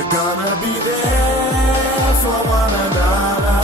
gonna be there for one another.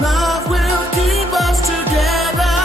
Love will keep us together.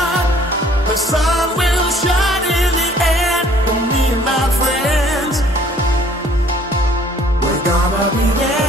The sun will shine in the end for me and my friends. We're gonna be there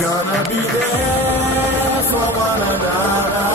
gonna be there for one another.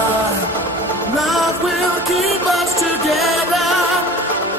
Love will keep us together.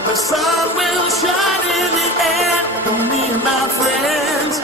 The sun will shine in the end for me and my friends.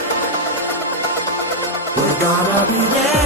We're gonna be there.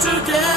together.